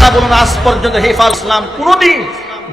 আপনারা বলুন, আজ পর্যন্ত হেফাজ ইসলাম কোনদিন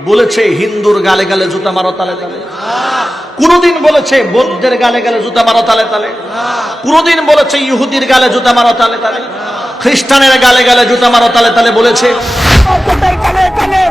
বলেছে হিন্দুর গালে গালে জুতা মারো তালে তালে। কোনদিন বলেছে বৌদ্ধের গালে গালে জুতা মারো তালে তালে। কোনদিন বলেছে ইহুদির গালে জুতা মারো তালে তালে। খ্রিস্টানের গালে গালে জুতা মারো তালে তালে বলেছে। কালে কালে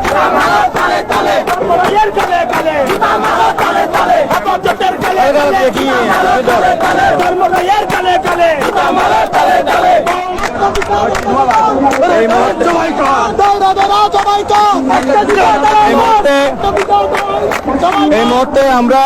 এই মুহূর্তে আমরা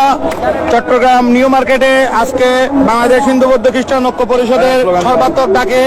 চট্টগ্রাম নিউ মার্কেটে আজকে বাংলাদেশ হিন্দু বৌদ্ধ খ্রিস্টান ঐক্য পরিষদের সর্বাত্মক ডাকে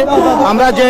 আমরা যে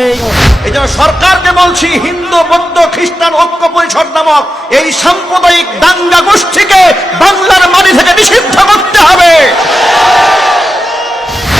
এই জন্য সরকারকে বলছি, হিন্দু বৌদ্ধ খ্রিস্টান ঐক্য পরিষদ নামক এই সাম্প্রদায়িক দাঙ্গা গোষ্ঠীকে বাংলার মাটি থেকে নিষিদ্ধ করতে হবে।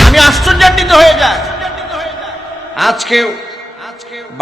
আমি আশ্চর্যান্বিত হয়ে যাই। আজকে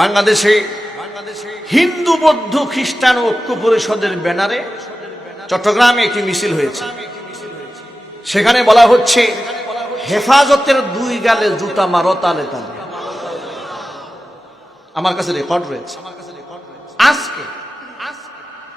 বাংলাদেশে হিন্দু, বৌদ্ধ, খ্রিস্টান ঐক্য পরিষদের ব্যানারে চট্টগ্রামে একটি মিছিল হয়েছে। সেখানে বলা হচ্ছে, হেফাজতের দুই গালে জুতা মারো তালে তালে। আমার কাছে রেকর্ড রয়েছে। আজকে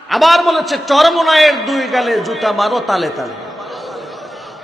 আবার বলেছে চরমনায়ের দুই গালে জুতা মারো তালে তালে।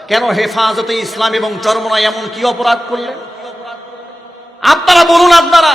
কেন হেফাজতে ইসলাম এবং চরমনায় এমন কি অপরাধ করলেন? আপনারা বলুন আপনারা।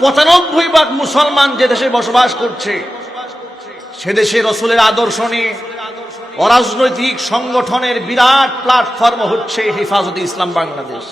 পঁচানব্বই ভাগ মুসলমান যে দেশে বসবাস করছে, সে দেশে রসুলের আদর্শ নিয়ে অরাজনৈতিক সংগঠনের বিরাট প্ল্যাটফর্ম হচ্ছে হেফাজতে ইসলাম বাংলাদেশ।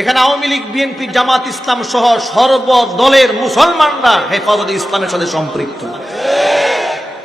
এখানে আওয়ামী লীগ, বিএনপি, জামাত ইসলাম সহ সর্বদলের মুসলমানরা হেফাজতে ইসলামের সাথে সম্পৃক্ত।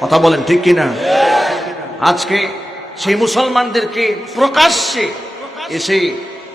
কথা বলেন ঠিক কিনা? আজকে সেই মুসলমানদেরকে প্রকাশ্যে এসে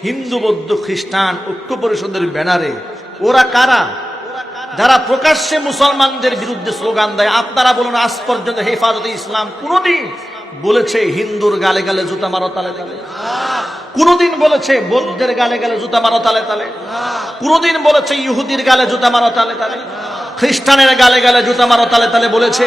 হিন্দু, বৌদ্ধ, খ্রিস্টান ঐক্য পরিষদের ব্যানারে ওরা কারা? যারা প্রকাশ্যে মুসলমানদের বিরুদ্ধে স্লোগান দেয়, আপনারা বলুন, আজ পর্যন্ত হেফাজতে ইসলাম কোনদিন বলেছে, হিন্দুর গালে গালে জুতা মারো, তালে তালে। কোনদিন বলেছে, বৌদ্ধের গালে গালে জুতা মারো, তালে তালে। কোনদিন বলেছে, ইহুদির গালে জুতা মারো, তালে তালে। খ্রিস্টানের গালে গালে জুতা মারো, তালে তালে বলেছে।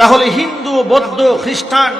তাহলে হিন্দু, বৌদ্ধ, খ্রিস্টান,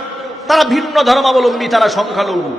তারা ভিন্ন ধর্মাবলম্বী, তারা সংখ্যালঘু।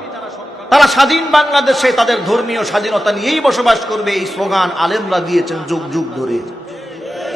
তারা স্বাধীন বাংলাদেশে তাদের ধর্মীয় স্বাধীনতা নিয়েই বসবাস করবে, এই স্লোগান আলেমরা দিয়েছেন যুগ যুগ ধরে।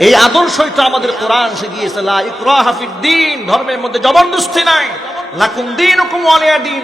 এই আদর্শই তো আমাদের কোরআন শিখিয়েছে, লা ইকরাহা ফিদ্দিন ধর্মের মধ্যে জবরদস্তি নাই। লাকুম দিন,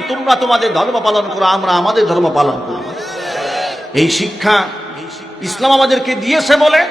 তোমরা তোমাদের ধর্ম পালন করো, আমরা আমাদের ধর্ম পালন করি। এই শিক্ষা ইসলাম আমাদেরকে দিয়েছে বলে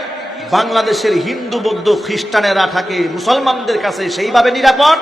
বাংলাদেশের হিন্দু, বৌদ্ধ, খ্রিস্টানেরা থাকে, মুসলমানদের কাছে সেইভাবে নিরাপদ,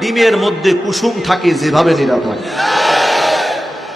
ডিমের মধ্যে কুসুম থাকে যেভাবে নিরাপদ।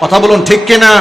কথা বলুন ঠিক কিনা?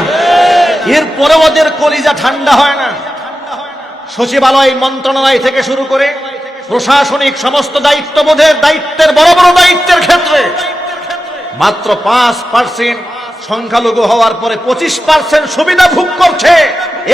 এরপরে ওদের কলিজা ঠান্ডা হয় না। সচিবালয় মন্ত্রণালয় থেকে শুরু করে প্রশাসনিক সমস্ত দায়িত্ববোধের দায়িত্বের, বড় বড় দায়িত্বের ক্ষেত্রে মাত্র পাঁচ পার্সেন্ট সংখ্যালঘু হওয়ার পরে পঁচিশ পার্সেন্ট সুবিধা ভোগ করছে।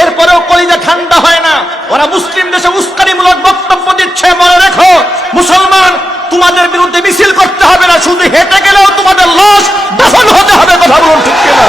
এরপরেও কলিজা ঠান্ডা হয় না। ওরা মুসলিম দেশে উস্কানিমূলক বক্তব্য দিচ্ছে, মনে রেখো, মুসলমান, তোমাদের বিরুদ্ধে মিছিল করতে হবে না, শুধু হেঁটে গেলেও তোমাদের লস দফন হতে হবে, কথা বলুন ঠিক কিনা।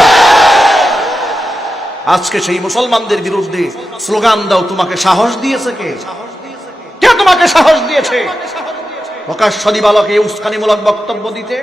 আজকে সেই মুসলমানদের বিরুদ্ধে স্লোগান দাও, তোমাকে সাহস দিয়েছে কে? কে তোমাকে সাহস দিয়েছে? প্রকাশ্য দিবালকে উস্কানিমূলক বক্তব্য দিতে।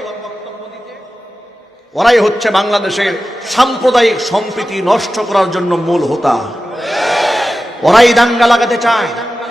ওরাই হচ্ছে বাংলাদেশের সাম্প্রদায়িক সম্প্রীতি নষ্ট করার জন্য মূল হোতা। ওরাই দাঙ্গা লাগাতে চায়,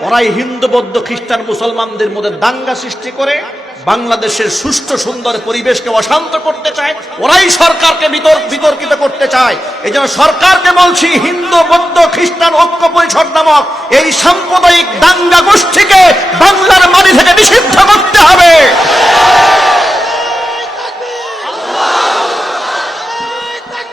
ওরাই হিন্দু, বৌদ্ধ, খ্রিস্টান, মুসলমানদের মধ্যে দাঙ্গা সৃষ্টি করে। বাংলাদেশের সুষ্ঠু সুন্দর পরিবেশকে অশান্ত করতে চায়, ওরাই সরকারকে বিতর্ক বিতর্কিত করতে চায়। এই জন্য সরকারকে বলছি, হিন্দু, বৌদ্ধ, খ্রিস্টান, ঐক্য পরিষদ নামক এই সাম্প্রদায়িক দাঙ্গা গোষ্ঠীকে বাংলার মাটি থেকে নিষিদ্ধ করতে হবে।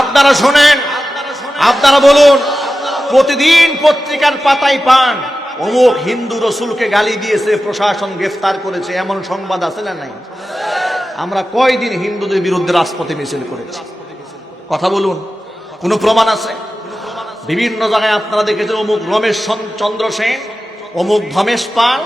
আপনারা শোনেন আপনারা বলুন, প্রতিদিন পত্রিকার পাতায় পান। অমুক হিন্দু রসুলকে গালি দিয়েছে, প্রশাসন গ্রেফতার করেছে, এমন সংবাদ আছে না নাই? আমরা কয়দিন হিন্দুদের বিরুদ্ধে রাজপথে মিছিল করেছি? কথা বলুন, কোনো প্রমাণ আছে? বিভিন্ন জায়গায় আপনারা দেখেছেন অমুক রমেশ চন্দ্র সেন, অমুক ধমেশ পাল,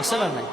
আছে না নাই?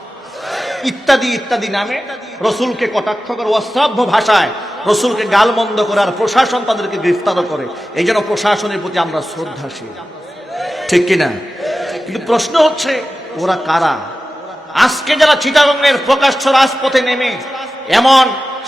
ইত্যাদি ইত্যাদি নামে রসুলকে কটাক্ষ করে, অশ্রাব্য ভাষায় রসুলকে গালমন্দ করে আর প্রশাসন তাদেরকে গ্রেফতারও করে। এই জন্য প্রশাসনের প্রতি আমরা শ্রদ্ধাশীল। ঠিক কিনা? কিন্তু প্রশ্ন হচ্ছে, ওরা কারা? আজকে যারা চিটাগংয়ের প্রকাশ্য রাজপথে নেমে এমন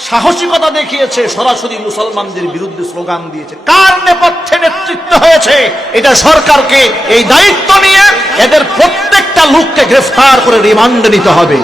সাহসিকতা দেখিয়েছে, সরাসরি মুসলমানদের বিরুদ্ধে স্লোগান দিয়েছে। কার নেপথ্যে নেতৃত্ব হয়েছে? এটা সরকারকে এই দায়িত্ব নিয়ে এদের প্রত্যেকটা লোককে গ্রেফতার করে রিমান্ডে নিতে হবে।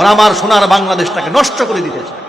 ওরা আমার সোনার বাংলাদেশটাকে নষ্ট করে দিতে চায়।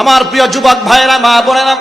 আমার প্রিয় যুবক ভাইয়েরা, মা বোনেরা,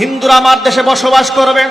হিন্দুরা আমার দেশে বসবাস করবে,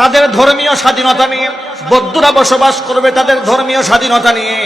তাদের ধর্মীয় স্বাধীনতা নিয়ে, বৌদ্ধরা বসবাস করবে তাদের ধর্মীয় স্বাধীনতা নিয়ে,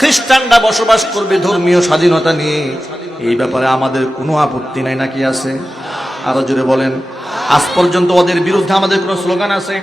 খ্রিস্টানরা বসবাস করবে ধর্মীয় স্বাধীনতা নিয়ে। এই ব্যাপারে আমাদের কোনো আপত্তি নাই নাকি আছে? আরও জোরে বলেন। আজ পর্যন্ত ওদের বিরুদ্ধে আমাদের কোনো স্লোগান আছে?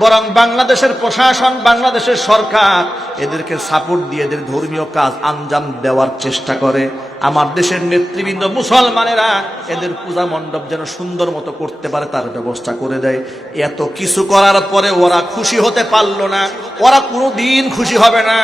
বরং বাংলাদেশের প্রশাসন, বাংলাদেশের সরকার এদেরকে সাপোর্ট দিয়ে এদের ধর্মীয় কাজ আঞ্জাম দেওয়ার চেষ্টা করে। আমার দেশের নেতৃবৃন্দ মুসলমানেরা এদের পূজা মণ্ডপ যেন সুন্দর মতো করতে পারে তার ব্যবস্থা করে দেয়। এত কিছু করার পরে ওরা খুশি হতে পারল না। ওরা কোনো দিন খুশি হবে না।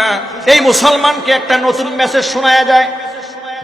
এই মুসলমানকে একটা নতুন মেসেজ শোনা যায়।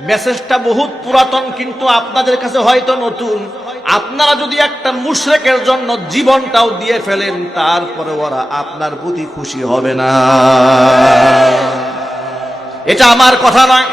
মেসেজটা বহুত পুরাতন, কিন্তু আপনাদের কাছে হয়তো নতুন। আপনারা যদি একটা মুশরেকের জন্য জীবনটাও দিয়ে ফেলেন, তারপরে ওরা আপনার প্রতি খুশি হবে না। এটা আমার কথা নয়।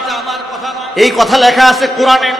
এই কথা লেখা আছে কোরআনে।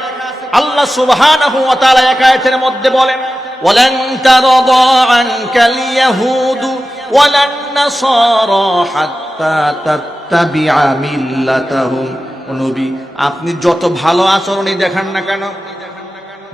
আল্লাহ সুবহানাহু ওয়া মধ্যে বলেন, ওয়ালান তারদা আনকাল ইয়াহুদু ওয়ালান নাসারা হাত্তা তাত্তাবিআ মিল্লাতাহুম। নবী, আপনি যত ভালো আচরণই দেখান না কেন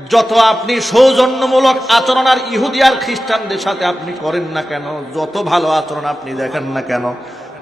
যত আপনি সৌজন্যমূলক আচরণ আর ইহুদি আর খ্রিস্টানদের সাথে আপনি করেন না কেন? যত ভালো আচরণ আপনি দেখেন না কেন?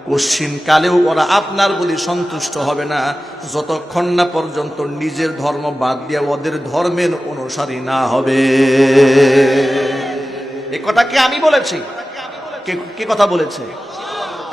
কশ্চিন কালেও ওরা আপনার বলি সন্তুষ্ট হবে না। যতক্ষণ না পর্যন্ত নিজের ধর্ম বাদ দিয়ে ওদের ধর্মের অনুসারী না হবে। এ কথা কি আমি বলেছি? কে কথা বলেছে?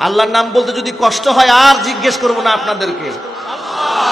আল্লাহর নাম বলতে যদি কষ্ট হয় আর জিজ্ঞেস করব না আপনাদেরকে।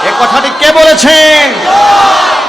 এ কথাটি কে বলেছেন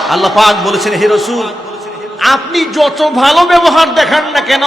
আল্লাহ পাক বলেছেন, হে রসুল, আপনি যত ভালো ব্যবহার দেখান না কেন,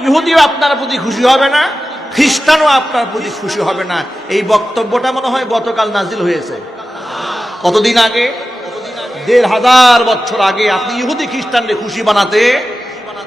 ইহুদিও আপনার প্রতি খুশি হবে না, খ্রিস্টানও আপনার প্রতি খুশি হবে না। এই বক্তব্যটা মনে হয় গতকাল নাজিল হয়েছে। কতদিন আগে? দেড় হাজার বছর আগে আপনি ইহুদি খ্রিস্টানকে খুশি বানাতে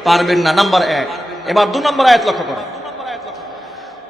পারবেন না। নাম্বার এক। এবার দু নম্বর আয়াত লক্ষ্য করেন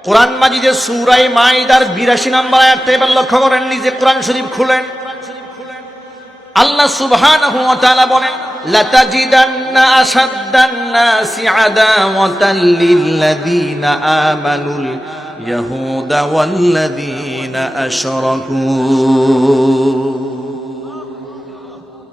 কোরআন মাজিদের সুরাই মাইদার বিরাশি নম্বর আয়াত এবার লক্ষ্য করেন নিজে কোরআন শরীফ খুলেন। আল্লাহ তাআলা বলেন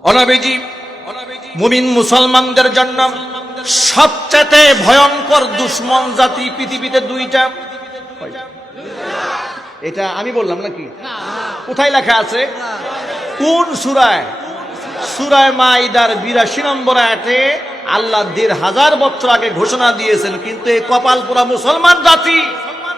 অনবেজি, মুমিন মুসলমানদের জন্য সবচেয়ে ভয়ঙ্কর দুশ্মন জাতি পৃথিবীতে দুইটা। এটা আমি বললাম নাকি? কোথায় লেখা আছে? কোন সুরায়? সুরায় মাইদার বিরাশি নম্বর আয়াতে আল্লাহ দেড় হাজার বছর আগে ঘোষণা দিয়েছেন, কিন্তু এই কপালপুরা মুসলমান জাতি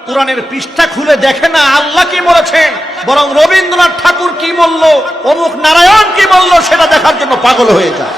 কোরআনের পৃষ্ঠা খুলে দেখে না আল্লাহ কি বলেছেন, বরং রবীন্দ্রনাথ ঠাকুর কি বলল, অমুক নারায়ণ কি বলল, সেটা দেখার জন্য পাগল হয়ে যায়।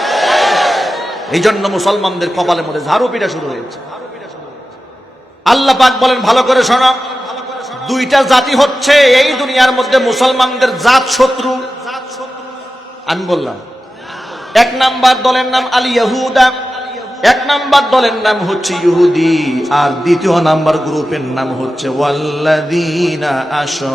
এই জন্য মুসলমানদের কপালের মধ্যে ঝাড়ু পিটা শুরু হয়েছে। আল্লাহ পাক বলেন, ভালো করে শোনো, দুইটা জাতি হচ্ছে, এই দুনিয়ার মধ্যে মুসলমানদের জাত শত্রু আমি বললাম। এক নাম্বার দলের নাম আল ইয়াহুদা, এক নাম্বার দলের নাম হচ্ছে ইহুদি, আর দ্বিতীয় নাম্বার গ্রুপের নাম হচ্ছে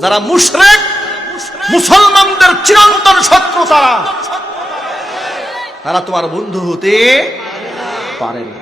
যারা মুশরিক, মুসলমানদের চিরন্তন শত্রু তারা। তারা তোমার বন্ধু হতে পারে না।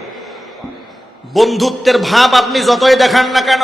বন্ধুত্বের ভাব আপনি যতই দেখান না কেন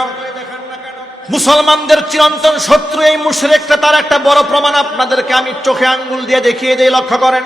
মুসলমানদের চিরন্তন শত্রু এই মুশরেকটা, তার একটা বড় প্রমাণ আপনাদেরকে আমি চোখে আঙ্গুল দিয়ে দেখিয়ে দিয়ে লক্ষ্য করেন।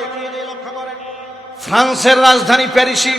ফ্রান্সের রাজধানী প্যারিসি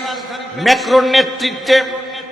ম্যাক্রোর নেতৃত্বে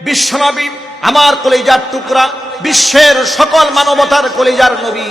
বিশ্বনবী, আমার কলিজার টুকরা, বিশ্বের সকল মানবতার কলিজার নবী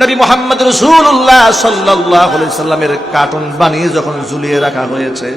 নবী মোহাম্মদ রসুল্লাহ সাল্লাহ সাল্লামের কার্টুন বানিয়ে যখন ঝুলিয়ে রাখা হয়েছে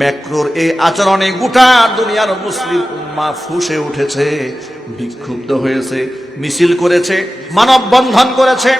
ম্যাক্রোর এই আচরণে গোটা দুনিয়ার মুসলিম উম্মা ফুসে উঠেছে, বিক্ষুব্ধ হয়েছে, মিছিল করেছে, মানববন্ধন করেছে,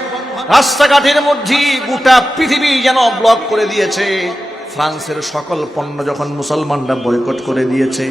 রাস্তাঘাটের মধ্যে গোটা পৃথিবী যেন ব্লক করে দিয়েছে। ফ্রান্সের সকল পণ্য যখন মুসলমানরা বয়কট করে দিয়েছে,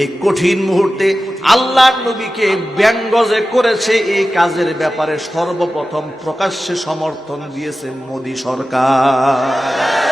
এই কঠিন মুহূর্তে আল্লাহর নবীকে ব্যঙ্গ যে করেছে, এই কাজের ব্যাপারে সর্বপ্রথম প্রকাশ্যে সমর্থন দিয়েছে মোদী সরকার।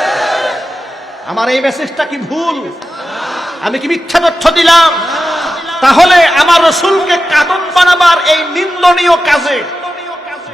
আমার এই মেসেজটা কি ভুল? আমি কি মিথ্যা তথ্য দিলাম? তাহলে আমার রসুলকে কাদম বানাবার এই নিন্দনীয় কাজে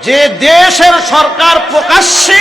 যে দেশের সরকার প্রকাশ্যে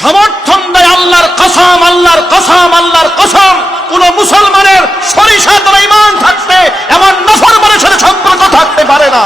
সমর্থন দেয় আল্লাহর কসম আল্লাহর কসম আল্লাহর কসম, কোন মুসলমানের সরিষা তোর ইমান থাকতে, এমন নফর মানুষের সম্পর্ক থাকতে পারে না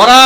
ওরা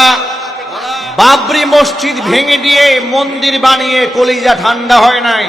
বাবরি মসজিদ ভেঙে দিয়ে মন্দির বানিয়ে কলিজা ঠান্ডা হয় নাই।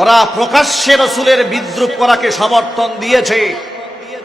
ওরা প্রকাশ্যে রসুলের বিদ্রুপ করাকে সমর্থন দিয়েছে।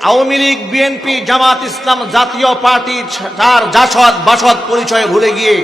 আওয়ামী লীগ বিএনপি জামাত ইসলাম জাতীয় পার্টি তার জাসদ বাসদ পরিচয় ভুলে গিয়ে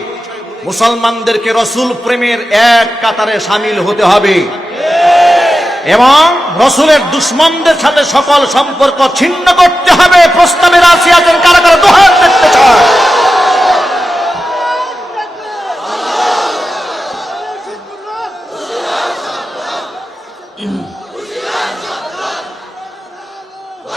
মুসলমানদেরকে রসুল প্রেমের এক কাতারে সামিল হতে হবে। এবং রসুলের দুশ্মনদের সাথে সকল সম্পর্ক ছিন্ন করতে হবে। প্রস্তাবে রাশি আছেন কারা কারা দোহার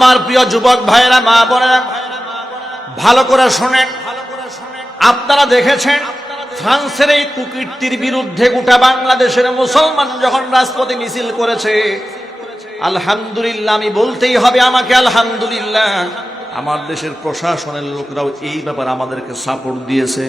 আমার প্রিয় যুবক ভাইয়েরা, মা বোনেরা, ভালো করে শোনেন। আপনারা দেখেছেন ফ্রান্সের এই কুকীর্তির বিরুদ্ধে গোটা বাংলাদেশের মুসলমান যখন রাজপথে মিছিল করেছে, আলহামদুলিল্লাহ, আমি বলতেই হবে আমাকে আলহামদুলিল্লাহ। আমার দেশের প্রশাসনের লোকরাও এই ব্যাপারে আমাদেরকে সাপোর্ট দিয়েছে।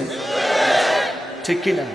ঠিক কিনা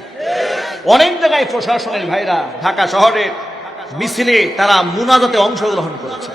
অনেক জায়গায় প্রশাসনের ভাইরা, ঢাকা শহরের মিছিলে তারা মুনাজাতে অংশগ্রহণ করেছে।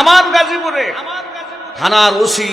আমার গাজীপুরে, থানার ওসি,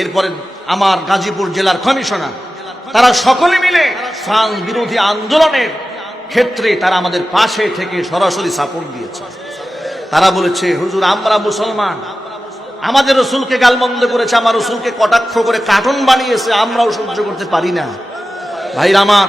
এরপরে আমার গাজীপুর জেলার কমিশনার, তারা সকলে মিলে ফ্রান্স বিরোধী আন্দোলনের ক্ষেত্রে তারা আমাদের পাশে থেকে সরাসরি সাপোর্ট দিয়েছে। তারা বলেছে, হুজুর, আমরা মুসলমান। আমাদের রসুলকে গালমন্দ করেছে, আমার রসুলকে কটাক্ষ করে কার্টুন বানিয়েছে, আমরাও সহ্য করতে পারি না। ভাইরা আমার,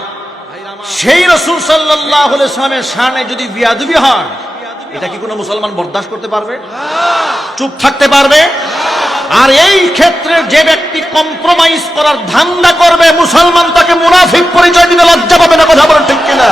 সেই রসুল সাল্লাহ ইসলামের সামনে যদি বিয়াদুবি হয় এটা কি কোনো মুসলমান বরদাস্ত করতে পারবে? চুপ থাকতে পারবে? আর এই ক্ষেত্রে যে ব্যক্তি কম্প্রোমাইজ করার ধান্দা করবে, মুসলমান তাকে মুনাফিক পরিচয় দিতে লজ্জা পাবে না, কথা বলেন ঠিক কিনা?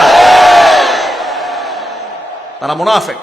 তারা মুনাফিক।